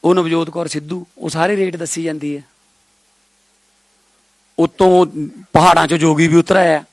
ਉਹ ਨਵਜੋਤ ਕੌਰ ਸਿੱਧੂ, ਉਹ ਸਾਰੇ ਰੇਟ ਦੱਸੀ ਜਾਂਦੀ ਹੈ। ਉਤੋਂ ਪਹਾੜਾਂ 'ਚੋਂ ਜੋਗੀ ਵੀ ਉਤਰ ਆਇਆ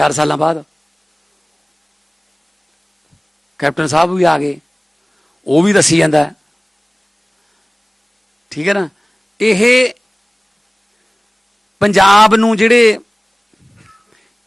4 ਸਾਲਾਂ ਬਾਅਦ। ਕੈਪਟਨ ਸਾਹਿਬ ਵੀ ਆ ਗਏ। ਉਹ ਵੀ ਦੱਸੀ ਜਾਂਦਾ। ਠੀਕ ਹੈ ਨਾ? ਇਹ ਪੰਜਾਬ ਨੂੰ ਜਿਹੜੇ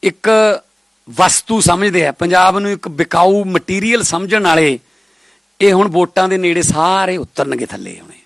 ਇੱਕ ਵਸਤੂ ਸਮਝਦੇ ਆ, ਪੰਜਾਬ ਨੂੰ ਇੱਕ ਵਿਕਾਊ ਮਟੀਰੀਅਲ ਸਮਝਣ ਵਾਲੇ, ਇਹ ਹੁਣ ਵੋਟਾਂ ਦੇ ਨੇੜੇ ਸਾਰੇ ਉਤਰਨਗੇ ਥੱਲੇ ਹੁਣੇ।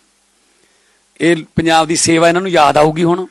ਇਹ ਪੰਜਾਬ ਦੀ ਸੇਵਾ ਇਹਨਾਂ ਨੂੰ ਯਾਦ ਆਊਗੀ ਹੁਣ।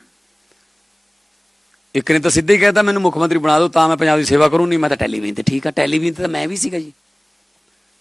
ਇੱਕ ਨੇ ਤਾਂ ਸਿੱਧੇ ਹੀ ਕਹਿਤਾ, ਮੈਨੂੰ ਮੁੱਖ ਮੰਤਰੀ ਬਣਾ ਦਿਓ, ਤਾਂ ਮੈਂ ਪੰਜਾਬ ਦੀ ਸੇਵਾ ਕਰੂੰ। ਨਹੀਂ, ਮੈਂ ਤਾਂ ਟੈਲੀਵਿਜ਼ਨ ਤੇ ਠੀਕ ਆ, ਟੈਲੀਵਿਜ਼ਨ ਤੇ ਤਾਂ ਮੈਂ ਵੀ ਸੀਗਾ ਜੀ।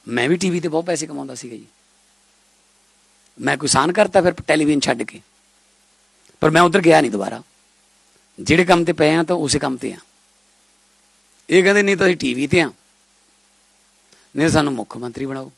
ਮੈਂ ਵੀ ਟੀਵੀ ਤੇ ਬਹੁਤ ਪੈਸੇ ਕਮਾਉਂਦਾ ਸੀਗਾ ਜੀ। ਮੈਂ ਕੋਈ ਸਾਨ ਕਰਤਾ ਫਿਰ ਟੈਲੀਵਿਜ਼ਨ ਛੱਡ ਕੇ। ਪਰ ਮੈਂ ਉਧਰ ਗਿਆ ਨਹੀਂ ਦੁਬਾਰਾ। ਜਿਹੜੇ ਕੰਮ ਤੇ ਪਏ ਆ, ਤਾਂ ਉਸੇ ਕੰਮ ਤੇ ਆ। ਇਹ ਕਹਿੰਦੇ, ਨਹੀਂ ਤਾਂ ਅਸੀਂ ਟੀਵੀ ਤੇ ਆ। ਨਹੀਂ ਸਾਨੂੰ ਮੁੱਖ ਮੰਤਰੀ ਬਣਾਓ।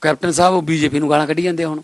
ਕੈਪਟਨ ਸਾਹਿਬ, ਉਹ ਬੀਜੇਪੀ ਨੂੰ ਗਾਲਾਂ ਕੱਢੀ ਜਾਂਦੇ ਹੁਣ।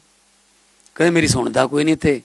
ਕਹਿੰਦੇ, ਮੇਰੀ ਸੁਣਦਾ ਕੋਈ ਨਹੀਂ ਇੱਥੇ।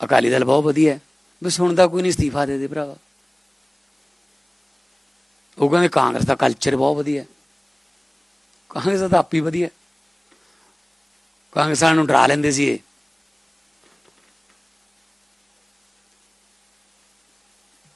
ਅਕਾਲੀ ਦਲ ਬਹੁਤ ਵਧੀਆ ਹੈ। ਵੀ ਸੁਣਦਾ ਕੋਈ ਨਹੀਂ ਅਸਤੀਫਾ ਦੇ ਦੇ ਭਰਾਵਾ। ਉਹ ਕਹਿੰਦੇ ਕਾਂਗਰਸ ਦਾ ਕਲਚਰ ਬਹੁਤ ਵਧੀਆ ਕਾਂਗਰਸ ਦਾ ਤਾਂ ਆਪ ਹੀ ਵਧੀਆ ਹੈ। ਕਾਂਗਰਸ ਵਾਲਿਆਂ ਨੂੰ ਡਰਾ ਲੈਂਦੇ ਸੀ ਇਹ।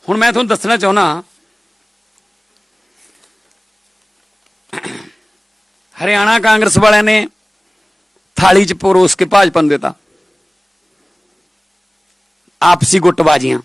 ਹੁਣ ਮੈਂ ਤੁਹਾਨੂੰ ਦੱਸਣਾ ਚਾਹੁੰਦਾ ਹਰਿਆਣਾ ਕਾਂਗਰਸ ਵਾਲਿਆਂ ਨੇ ਥਾਲੀ 'ਚ ਪਰੋਸ ਕੇ ਭਾਜਪਾ ਨੂੰ ਦਿੱਤਾ। ਆਪਸੀ ਗੁੱਟਬਾਜ਼ੀਆਂ।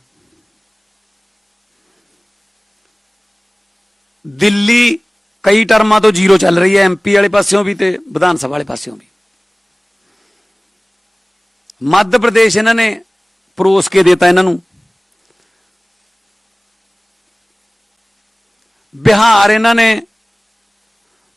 ਦਿੱਲੀ ਕਈ ਟਰਮਾਂ ਤੋਂ ਜ਼ੀਰੋ ਚੱਲ ਰਹੀ ਹੈ ਐਮਪੀ ਵਾਲੇ ਪਾਸਿਓਂ ਵੀ ਤੇ ਵਿਧਾਨ ਸਭਾ ਵਾਲੇ ਪਾਸਿਓਂ ਵੀ। ਮੱਧ ਪ੍ਰਦੇਸ਼ ਇਹਨਾਂ ਨੇ ਪਰੋਸ ਕੇ ਦਿੱਤਾ ਇਹਨਾਂ ਨੂੰ। ਬਿਹਾਰ ਇਹਨਾਂ ਨੇ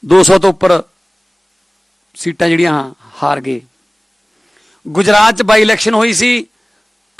200 ਤੋਂ ਉੱਪਰ ਸੀਟਾਂ ਜਿਹੜੀਆਂ ਹਾਰ ਗਏ। ਗੁਜਰਾਤ 'ਚ ਬਾਈ ਇਲੈਕਸ਼ਨ ਹੋਈ ਸੀ।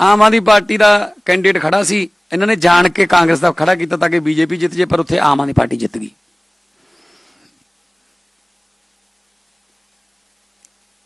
ਆਮ ਆਦਮੀ ਪਾਰਟੀ ਦਾ ਕੈਂਡੀਡੇਟ ਖੜਾ ਸੀ, ਇਹਨਾਂ ਨੇ ਜਾਣ ਕੇ ਕਾਂਗਰਸ ਦਾ ਖੜਾ ਕੀਤਾ ਤਾਂ ਕਿ ਬੀਜੇਪੀ ਜਿੱਤ ਜੇ, ਪਰ ਉੱਥੇ ਆਮ ਆਦਮੀ ਪਾਰਟੀ ਜਿੱਤ ਗਈ।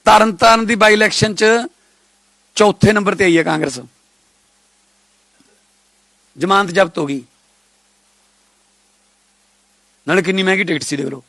ਤਰਨਤਾਰਨ ਦੀ ਬਾਈ ਇਲੈਕਸ਼ਨ 'ਚ ਚੌਥੇ ਨੰਬਰ ਤੇ ਆਈ ਹੈ ਕਾਂਗਰਸ। ਜ਼ਮਾਨਤ ਜ਼ਬਤ ਹੋ ਗਈ। ਨਾਲੇ ਕਿੰਨੀ ਮਹਿੰਗੀ ਟਿਕਟ ਸੀ, ਦੇਖ ਲਓ।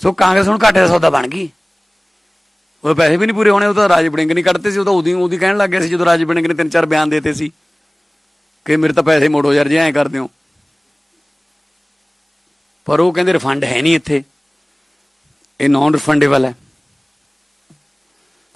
ਸੋ ਕਾਂਗਰਸ ਹੁਣ ਘਾਟੇ ਦਾ ਸੌਦਾ ਬਣ ਗਈ। ਉਹ ਪੈਸੇ ਵੀ ਨਹੀਂ ਪੂਰੇ ਹੋਣੇ, ਉਹ ਤਾਂ ਰਾਜ ਬੜਿੰਗ ਨਹੀਂ ਕੱਢਦੇ ਸੀ, ਉਹ ਤਾਂ ਉਦੀ ਉਦੀ ਕਹਿਣ ਲੱਗ ਗਿਆ ਸੀ, ਜਦੋਂ ਰਾਜ ਬੜਿੰਗ ਨੇ ਤਿੰਨ ਚਾਰ ਬਿਆਨ ਦਿੱਤੇ ਸੀ ਕਿ ਮੇਰੇ ਤਾਂ ਪੈਸੇ ਮੋੜੋ ਯਾਰ, ਜੇ ਐਂ ਕਰਦੇ ਹੋ। ਪਰ ਉਹ ਕਹਿੰਦੇ ਰਿਫੰਡ ਹੈ ਨਹੀਂ ਇੱਥੇ। ਇਹ ਨਾਨ ਰਿਫੰਡੇਬਲ ਹੈ।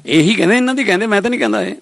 ਇਹੀ ਕਹਿੰਦੇ, ਇਹਨਾਂ ਦੀ ਕਹਿੰਦੇ, ਮੈਂ ਤਾਂ ਨਹੀਂ ਕਹਿੰਦਾ ਇਹ।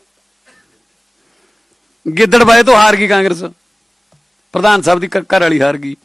ਗਿੱਦੜਬਾਏ ਤੋਂ ਹਾਰ ਗਈ ਕਾਂਗਰਸ। ਪ੍ਰਧਾਨ ਸਾਹਿਬ ਦੀ ਘ- ਘਰ ਵਾਲੀ ਹਾਰ ਗਈ।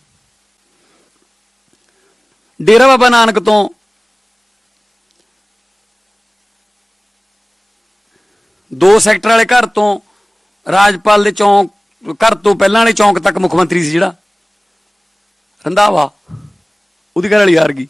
ਡੇਰਾ ਬਾਬਾ ਨਾਨਕ ਤੋਂ ਦੋ ਸੈਕਟਰ ਵਾਲੇ ਘਰ ਤੋਂ, ਰਾਜਪਾਲ ਦੇ ਚੌਂਕ, ਘਰ ਤੋਂ ਪਹਿਲਾਂ ਵਾਲੇ ਚੌਂਕ ਤੱਕ ਮੁੱਖ ਮੰਤਰੀ ਸੀ ਜਿਹੜਾ। ਰੰਧਾਵਾ, ਉਹਦੀ ਘਰ ਵਾਲੀ ਹਾਰ ਗਈ।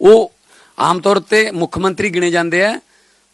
ਉਹ ਆਮ ਤੌਰ ਤੇ ਮੁੱਖ ਮੰਤਰੀ ਗਿਣੇ ਜਾਂਦੇ ਆ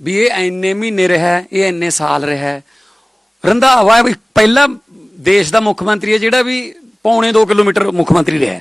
ਵੀ ਇਹ ਇੰਨੇ ਮਹੀਨੇ ਰਿਹਾ, ਇਹ ਇੰਨੇ ਸਾਲ ਰਿਹਾ। ਰੰਧਾਵਾ ਵੀ ਪਹਿਲਾ ਦੇਸ਼ ਦਾ ਮੁੱਖ ਮੰਤਰੀ ਹੈ ਜਿਹੜਾ ਵੀ ਪੌਣੇ 2 ਕਿਲੋਮੀਟਰ ਮੁੱਖ ਮੰਤਰੀ ਰਿਹਾ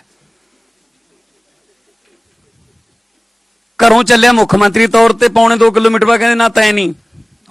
ਘਰੋਂ ਚੱਲਿਆ ਮੁੱਖ ਮੰਤਰੀ ਤੌਰ ਤੇ ਪੌਣੇ 2 ਕਿਲੋਮੀਟਰ ਬਾਅਦ ਕਹਿੰਦੇ ਨਾ ਤੈ ਨਹੀਂ।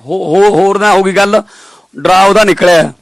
ਹੋਰ ਨਾ ਹੋ ਗਈ ਗੱਲ। ਡਰਾ ਉਹਦਾ ਨਿਕਲਿਆ।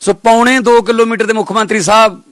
ਸੋ ਪੌਣੇ 2 ਕਿਲੋਮੀਟਰ ਦੇ ਮੁੱਖ ਮੰਤਰੀ ਸਾਹਿਬ।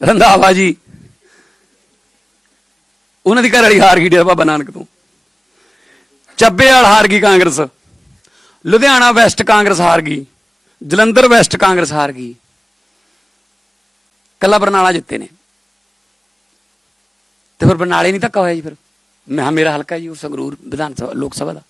ਰੰਧਾਵਾ ਜੀ। ਉਹਨਾਂ ਦੀ ਘਰ ਵਾਲੀ ਹਾਰ ਗਈ ਡੇਰਾ ਬਾਬਾ ਨਾਨਕ ਤੋਂ। ਚੱਬੇ ਵਾਲ ਹਾਰ ਗਈ ਕਾਂਗਰਸ। ਲੁਧਿਆਣਾ ਵੈਸਟ ਕਾਂਗਰਸ ਹਾਰ ਗਈ। ਜਲੰਧਰ ਵੈਸਟ ਕਾਂਗਰਸ ਹਾਰ ਗਈ। ਕੱਲਾ ਬਰਨਾਲਾ ਜਿੱਤੇ ਨੇ। ਤੇ ਫਿਰ ਬਰਨਾਲੇ ਨਹੀਂ ਧੱਕਾ ਹੋਇਆ ਜੀ ਫਿਰ। ਮੈਂ ਕਿਹਾ ਮੇਰਾ ਹਲਕਾ ਜੀ, ਉਹ ਸੰਗਰੂਰ ਵਿਧਾਨ ਸਭਾ, ਲੋਕ ਸਭਾ ਦਾ।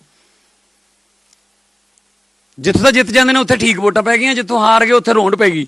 ਜਿੱਥੋਂ ਤਾਂ ਜਿੱਤ ਜਾਂਦੇ ਨੇ, ਉੱਥੇ ਠੀਕ ਵੋਟਾਂ ਪੈ ਗਈਆਂ, ਜਿੱਥੋਂ ਹਾਰ ਗਏ, ਉੱਥੇ ਰੋਂਡ ਪੈ ਗਈ।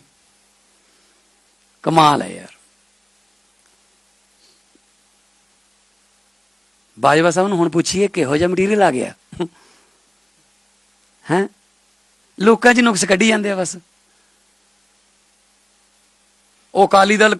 ਕਮਾਲ ਹੈ ਯਾਰ। ਬਾਜਵਾ ਸਾਹਿਬ ਨੂੰ ਹੁਣ ਪੁੱਛੀਏ, ਕਿਹੋ ਜਿਹਾ ਮਟੀਰੀਅਲ ਆ ਗਿਆ? ਹੈ? ਲੋਕਾਂ 'ਚ ਨੁਕਸ ਕੱਢੀ ਜਾਂਦੇ ਆ ਬਸ। ਉਹ ਅਕਾਲੀ ਦਲ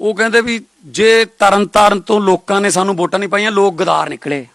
ਉਹ ਕਹਿੰਦੇ ਵੀ ਜੇ ਤਰਨ ਤਾਰਨ ਤੋਂ ਲੋਕਾਂ ਨੇ ਸਾਨੂੰ ਵੋਟਾਂ ਨਹੀਂ ਪਾਈਆਂ, ਲੋਕ ਗਦਾਰ ਨਿਕਲੇ।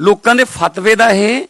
ਲੋਕਾਂ ਦੇ ਫਤਵੇ ਦਾ ਇਹ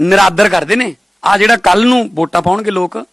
ਨਿਰਾਦਰ ਕਰਦੇ ਨੇ। ਆ ਜਿਹੜਾ ਕੱਲ ਨੂੰ ਵੋਟਾਂ ਪਾਉਣਗੇ ਲੋਕ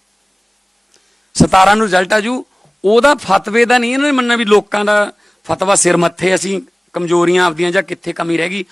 17 ਨੂੰ ਰਿਜ਼ਲਟ ਆ ਜੂ, ਉਹਦਾ ਫਤਵੇ ਦਾ ਨਹੀਂ, ਇਹਨਾਂ ਨੇ ਮੰਨਣਾ ਵੀ ਲੋਕਾਂ ਦਾ ਫਤਵਾ ਸਿਰ ਮੱਥੇ, ਅਸੀਂ ਕਮਜ਼ੋਰੀਆਂ ਆਪਦੀਆਂ ਜਾਂ ਕਿੱਥੇ ਕਮੀ ਰਹਿ ਗਈ,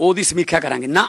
ਉਹਦੀ ਸਮੀਖਿਆ ਕਰਾਂਗੇ। ਨਾ।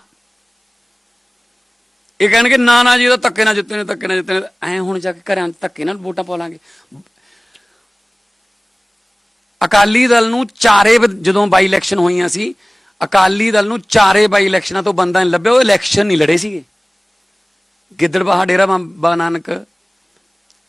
ਇਹ ਕਹਿਣਗੇ, ਨਾ ਨਾ ਜੀ, ਉਹਦਾ ਧੱਕੇ ਨਾਲ ਜਿੱਤੇ ਨੇ, ਧੱਕੇ ਨਾਲ ਜਿੱਤੇ ਨੇ, ਐ ਹੁਣ ਜਾ ਕੇ ਘਰਾਂ 'ਚ ਧੱਕੇ ਨਾਲ ਵੋਟਾਂ ਪਾ ਲਾਂਗੇ। ਅਕਾਲੀ ਦਲ ਨੂੰ ਚਾਰੇ ਜਦੋਂ ਬਾਈ ਇਲੈਕਸ਼ਨ ਹੋਈਆਂ ਸੀ, ਅਕਾਲੀ ਦਲ ਨੂੰ ਚਾਰੇ ਬਾਈ ਇਲੈਕਸ਼ਨਾਂ ਤੋਂ ਬੰਦਾ ਨਹੀਂ ਲੱਭਿਆ, ਉਹ ਇਲੈਕਸ਼ਨ ਨਹੀਂ ਲੜੇ ਸੀਗੇ। ਗਿੱਦੜਬਾਹਾ ਡੇਰਾ ਬਾਬਾ ਨਾਨਕ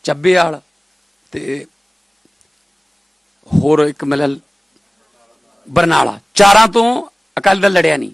ਚੱਬੇਵਾਲ ਤੇ ਹੋਰ ਇੱਕ ਮਿਲਲ ਬਰਨਾਲਾ, ਚਾਰਾਂ ਤੋਂ ਅਕਾਲੀ ਦਲ ਲੜਿਆ ਨਹੀਂ।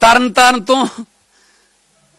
ਤਰਨ ਤਾਰਨ ਤੋਂ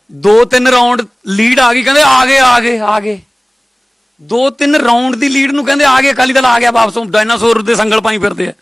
ਦੋ ਤਿੰਨ ਰਾਉਂਡ ਲੀਡ ਆ ਗਈ, ਕਹਿੰਦੇ ਆ ਗਏ ਆ ਗਏ ਆ ਗਏ। ਦੋ ਤਿੰਨ ਰਾਉਂਡ ਦੀ ਲੀਡ ਨੂੰ ਕਹਿੰਦੇ, ਆ ਗਏ, ਅਕਾਲੀ ਦਲ ਆ ਗਿਆ ਵਾਪਸ ਡਾਇਨਾਸੌਰ ਦੇ ਸੰਗਲ ਪਾਈ ਫਿਰਦੇ ਆ।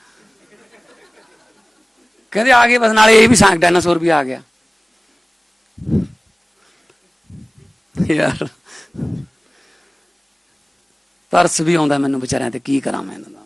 ਕਹਿੰਦੇ, ਆ ਗਏ, ਬਸ ਨਾਲੇ ਇਹ ਵੀ ਸੰਗ ਡਾਇਨਾਸੌਰ ਵੀ ਆ ਗਿਆ। ਯਾਰ, ਤਰਸ ਵੀ ਆਉਂਦਾ ਮੈਨੂੰ ਵਿਚਾਰਿਆਂ ਤੇ, ਕੀ ਕਰਾਂ ਮੈਂ ਇਹਨਾਂ ਦਾ?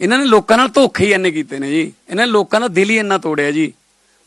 ਇਹਨਾਂ ਨੇ ਲੋਕਾਂ ਨਾਲ ਧੋਖੇ ਹੀ ਇੰਨੇ ਕੀਤੇ ਨੇ ਜੀ। ਇਹਨਾਂ ਨੇ ਲੋਕਾਂ ਦਾ ਦਿਲ ਹੀ ਇੰਨਾ ਤੋੜਿਆ ਜੀ।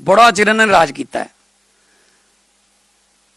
ਬੜਾ ਚਿਰ ਇਹਨਾਂ ਨੇ ਰਾਜ ਕੀਤਾ ਹੈ।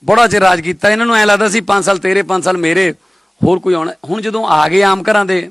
ਬੜਾ ਚਿਰ ਰਾਜ ਕੀਤਾ। ਇਹਨਾਂ ਨੂੰ ਐ ਲੱਗਦਾ ਸੀ 5 ਸਾਲ ਤੇਰੇ 5 ਸਾਲ ਮੇਰੇ। ਹੋਰ ਕੋਈ ਆਉਣਾ? ਹੁਣ ਜਦੋਂ ਆ ਗਏ ਆਮ ਘਰਾਂ ਦੇ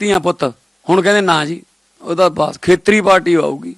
ਧੀਆਂ ਪੁੱਤ, ਹੁਣ ਕਹਿੰਦੇ ਨਾ ਜੀ, ਉਹਦਾ ਬਸ ਖੇਤਰੀ ਪਾਰਟੀ ਆਊਗੀ।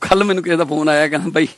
ਕੱਲ ਮੈਨੂੰ ਕਿਸੇ ਦਾ ਫੋਨ ਆਇਆ, ਕਹਿੰਦਾ ਭਾਈ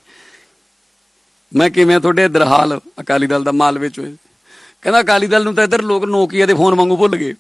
ਮੈਂ ਕਿਵੇਂ ਤੁਹਾਡੇ ਇਧਰ ਅਕਾਲੀ ਦਲ ਦਾ ਮਾਲ ਵਿੱਚ ਹੋਏ ਕਹਿੰਦਾ ਅਕਾਲੀ ਦਲ ਨੂੰ ਤਾਂ ਇੱਧਰ ਲੋਕ ਨੋਕੀਆ ਦੇ ਫੋਨ ਵਾਂਗੂ ਭੁੱਲ ਗਏ।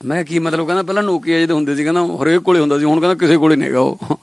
ਮੈਂ ਕੀ ਮਤਲਬ, ਕਹਿੰਦਾ ਪਹਿਲਾਂ ਨੋਕੀਆ ਜਿਹਦੇ ਹੁੰਦੇ ਸੀ, ਕਹਿੰਦਾ ਹਰੇਕ ਕੋਲੇ ਹੁੰਦਾ ਸੀ, ਹੁਣ ਕਹਿੰਦਾ ਕਿਸੇ ਕੋਲੇ ਨਹੀਂਗਾ ਉਹ।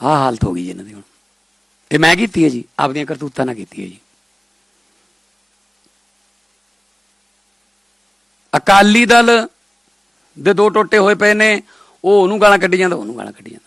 ਆਹ ਹਾਲਤ ਹੋ ਗਈ ਇਹਨਾਂ ਦੀ ਹੁਣ। ਇਹ ਮੈਂ ਕੀਤੀ ਹੈ ਜੀ, ਆਪਦੀਆਂ ਕਰਤੂਤਾਂ ਨਾਲ ਕੀਤੀ ਹੈ ਜੀ। ਅਕਾਲੀ ਦਲ ਦੇ ਦੋ ਟੋਟੇ ਹੋਏ ਪਏ ਨੇ, ਉਹ ਉਹਨੂੰ ਗਾਲਾਂ ਕੱਢੀ ਜਾਂਦਾ, ਉਹਨੂੰ ਗਾਲਾਂ ਕੱਢੀ ਜਾਂਦਾ।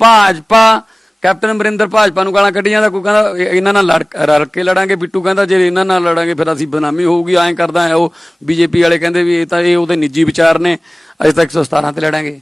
ਭਾਜਪਾ, ਕੈਪਟਨ ਅਮਰਿੰਦਰ ਭਾਜਪਾ ਨੂੰ ਗਾਲਾਂ ਕੱਢੀ ਜਾਂਦਾ, ਕੋਈ ਕਹਿੰਦਾ ਇਹਨਾਂ ਨਾਲ ਲੜ, ਰਲ ਕੇ ਲੜਾਂਗੇ, ਬਿੱਟੂ ਕਹਿੰਦਾ, ਜੇ ਇਹਨਾਂ ਨਾਲ ਲੜਾਂਗੇ, ਫਿਰ ਅਸੀਂ ਬਦਨਾਮੀ ਹੋਊਗੀ, ਐਂ ਕਰਦਾ ਹੈ ਉਹ ਬੀਜੇਪੀ ਵਾਲੇ ਕਹਿੰਦੇ ਵੀ ਇਹ ਤਾਂ, ਇਹ ਉਹਦੇ ਨਿੱਜੀ ਵਿਚਾਰ ਨੇ ਅਸੀਂ ਤਾਂ 117 ਤੇ ਲੜਾਂਗੇ।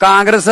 ਕਾਂਗਰਸ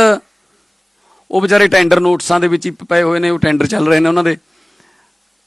ਉਹ ਵਿਚਾਰੇ ਟੈਂਡਰ ਨੋਟਿਸਾਂ ਦੇ ਵਿੱਚ ਹੀ ਪਏ ਹੋਏ ਨੇ, ਉਹ ਟੈਂਡਰ ਚੱਲ ਰਹੇ ਨੇ ਉਹਨਾਂ ਦੇ।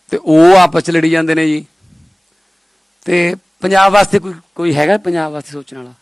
ਤੇ ਉਹ ਆਪਸ ਚ ਲੜੀ ਜਾਂਦੇ ਨੇ ਜੀ। ਤੇ ਪੰਜਾਬ ਵਾਸਤੇ ਕੋਈ ਕੋਈ ਹੈਗਾ ਪੰਜਾਬ ਵਾਸਤੇ ਸੋਚਣ ਵਾਲਾ?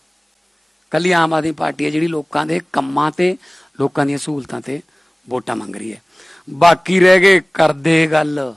ਕੱਲੀ ਆਮ ਆਦਮੀ ਪਾਰਟੀ ਹੈ ਜਿਹੜੀ ਲੋਕਾਂ ਦੇ ਕੰਮਾਂ ਤੇ, ਲੋਕਾਂ ਦੀਆਂ ਸਹੂਲਤਾਂ ਤੇ ਵੋਟਾਂ ਮੰਗ ਰਹੀ ਹੈ। ਬਾਕੀ ਰਹਿ ਗਏ ਕਰਦੇ ਗੱਲ।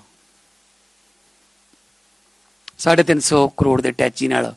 350 ਕਰੋੜ ਦੇ ਟੈਚੀ ਨਾਲ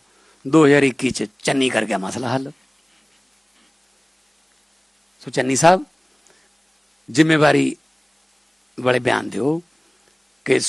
2021 ਚ ਚੰਨੀ ਕਰ ਗਿਆ ਮਸਲਾ ਹੱਲ। ਸੋ ਚੰਨੀ ਸਾਹਿਬ ਜ਼ਿੰਮੇਵਾਰੀ ਵਾਲੇ ਬਿਆਨ ਦਿਓ ਕਿ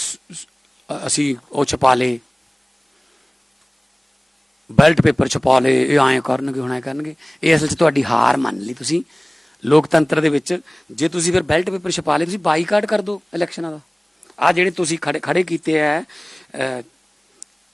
ਅਸੀਂ ਉਹ ਛਪਾ ਲਏ। ਬੈਲਟ ਪੇਪਰ ਛਪਾ ਲਏ ਇਹ ਐਂ ਕਰਨਗੇ ਹੁਣ ਐਂ ਕਰਨਗੇ। ਇਹ ਅਸਲ 'ਚ ਤੁਹਾਡੀ ਹਾਰ ਮੰਨ ਲਈ ਤੁਸੀਂ। ਲੋਕਤੰਤਰ ਦੇ ਵਿੱਚ ਜੇ ਤੁਸੀਂ ਫਿਰ ਬੈਲਟ ਪੇਪਰ ਛਪਾ ਲਏ ਤੁਸੀਂ ਬਾਈਕਾਟ ਕਰ ਦਿਓ ਇਲੈਕਸ਼ਨਾਂ ਦਾ। ਆ ਜਿਹੜੇ ਤੁਸੀਂ ਖੜੇ ਖੜੇ ਕੀਤੇ ਆ ਅਹ,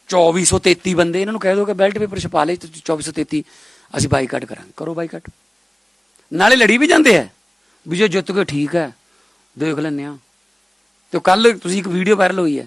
2433 ਬੰਦੇ ਇਹਨਾਂ ਨੂੰ ਕਹਿ ਦਿਓ ਕਿ ਬੈਲਟ ਪੇਪਰ ਛਪਾ ਲਏ ਤੁਸੀਂ 2433 ਅਸੀਂ ਬਾਈਕਾਟ ਕਰਾਂਗੇ। ਕਰੋ ਬਾਈਕਾਟ। ਨਾਲੇ ਲੜੀ ਵੀ ਜਾਂਦੇ ਆ ਵੀ ਜੇ ਜਿੱਤ ਗਏ ਠੀਕ ਹੈ, ਦੇਖ ਲੈਂਦੇ ਆ ਤੇ ਕੱਲ ਤੁਸੀਂ ਇੱਕ ਵੀਡੀਓ ਵਾਇਰਲ ਹੋਈ ਹੈ,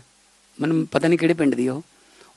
ਮੈਨੂੰ ਪਤਾ ਨਹੀਂ ਕਿਹੜੇ ਪਿੰਡ ਦੀ ਉਹ।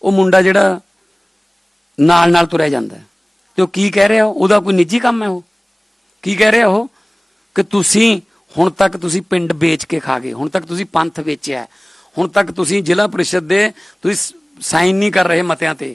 ਉਹ ਮੁੰਡਾ ਜਿਹੜਾ ਨਾਲ ਨਾਲ ਤੁਰਿਆ ਜਾਂਦਾ ਤੇ ਉਹ ਕੀ ਕਹਿ ਰਿਹਾ, ਉਹਦਾ ਕੋਈ ਨਿੱਜੀ ਕੰਮ ਹੈ ਉਹ? ਕੀ ਕਹਿ ਰਿਹਾ ਉਹ? ਕਿ ਤੁਸੀਂ ਹੁਣ ਤੱਕ ਤੁਸੀਂ ਪਿੰਡ ਵੇਚ ਕੇ ਖਾ ਗਏ, ਹੁਣ ਤੱਕ ਤੁਸੀਂ ਪੰਥ ਵੇਚਿਆ ਹੁਣ ਤੱਕ ਤੁਸੀਂ ਜ਼ਿਲ੍ਹਾ ਪ੍ਰੀਸ਼ਦ ਦੇ ਤੁਸੀਂ ਸਾਈਨ ਨਹੀਂ ਕਰ ਰਹੇ ਮਤਿਆਂ ਤੇ।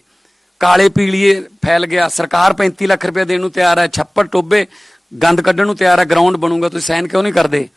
ਕਾਲੇ ਪੀਲੀਏ ਫੈਲ ਗਿਆ, ਸਰਕਾਰ 35 ਲੱਖ ਰੁਪਏ ਦੇਣ ਨੂੰ ਤਿਆਰ ਹੈ, ਛੱਪੜ ਟੋਬੇ ਗੰਦ ਕੱਢਣ ਨੂੰ ਤਿਆਰ ਹੈ ਗਰਾਊਂਡ ਬਣੂਗਾ, ਤੁਸੀਂ ਸਾਈਨ ਕਿਉਂ ਨਹੀਂ ਕਰਦੇ?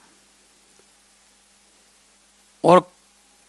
ਔਰ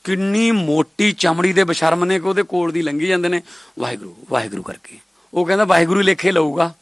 ਕਿੰਨੀ ਮੋਟੀ ਚਮੜੀ ਦੇ ਬਸ਼ਰਮ ਨੇ ਕਿ ਉਹਦੇ ਕੋਲ ਦੀ ਲੰਘੀ ਜਾਂਦੇ ਨੇ, ਵਾਹਿਗੁਰੂ ਵਾਹਿਗੁਰੂ ਕਰਕੇ। ਉਹ ਕਹਿੰਦਾ ਵਾਹਿਗੁਰੂ ਲੇਖੇ ਲਊਗਾ।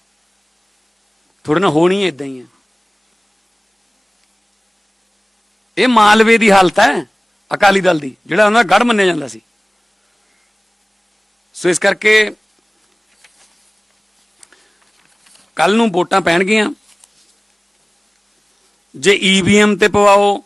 ਥੋੜਾ ਨਾ ਹੋਣੀ ਇਦਾਂ ਹੀ ਹੈ ਇਹ ਮਾਲਵੇ ਦੀ ਹਾਲਤ ਹੈ, ਅਕਾਲੀ ਦਲ ਦੀ, ਜਿਹੜਾ ਉਹਨਾਂ ਦਾ ਗੜ ਮੰਨਿਆ ਜਾਂਦਾ ਸੀ। ਸੋ ਇਸ ਕਰਕੇ ਕੱਲ ਨੂੰ ਵੋਟਾਂ ਪੈਣਗੀਆਂ। ਜੇ ਈਵੀਐਮ ਤੇ ਪਵਾਓ,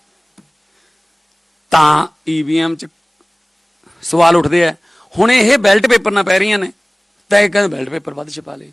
ਤਾਂ ਈਵੀਐਮ ਚ ਸਵਾਲ ਉੱਠਦੇ ਆ। ਹੁਣ ਇਹ ਬੈਲਟ ਪੇਪਰ ਨਾ ਪੈ ਰਹੀਆਂ ਨੇ, ਤਾਂ ਇਹ ਕਹਿੰਦੇ ਬੈਲਟ ਪੇਪਰ ਵੱਧ ਛਪਾ ਲਏ।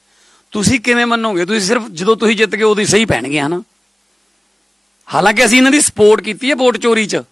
ਤੁਸੀਂ ਕਿਵੇਂ ਮੰਨੋਗੇ? ਤੁਸੀਂ ਸਿਰਫ ਜਦੋਂ ਤੁਸੀਂ ਜਿੱਤ ਗਏ, ਉਦੋਂ ਹੀ ਸਹੀ ਪੈਣਗੇ, ਹਨਾ? ਹਾਲਾਂਕਿ ਅਸੀਂ ਇਹਨਾਂ ਦੀ ਸਪੋਰਟ ਕੀਤੀ ਹੈ ਵੋਟ ਚੋਰੀ 'ਚ।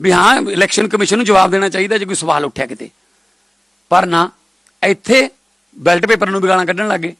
ਵੀ ਹਾਂ, ਇਲੈਕਸ਼ਨ ਕਮਿਸ਼ਨ ਨੂੰ ਜਵਾਬ ਦੇਣਾ ਚਾਹੀਦਾ ਜੇ ਕੋਈ ਸਵਾਲ ਉੱਠਿਆ ਕਿਤੇ। ਪਰ ਨਾ, ਇੱਥੇ ਬੈਲਟ ਪੇਪਰ ਨੂੰ ਵੀ ਗਾਲਾਂ ਕੱਢਣ ਲੱਗੇ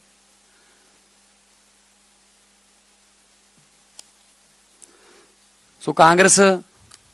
ਸੋ ਕਾਂਗਰਸ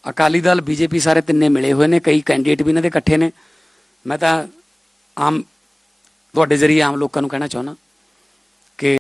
ਅਕਾਲੀ ਦਲ ਬੀਜੇਪੀ ਸਾਰੇ ਤਿੰਨੇ ਮਿਲੇ ਹੋਏ ਨੇ ਕਈ ਕੈਂਡੀਡੇਟ ਵੀ ਇਹਨਾਂ ਦੇ ਇਕੱਠੇ ਨੇ ਮੈਂ ਤਾਂ ਆਮ ਤੁਹਾਡੇ ਜ਼ਰੀਏ ਆਮ ਲੋਕਾਂ ਨੂੰ ਕਹਿਣਾ ਚਾਹੁੰਦਾ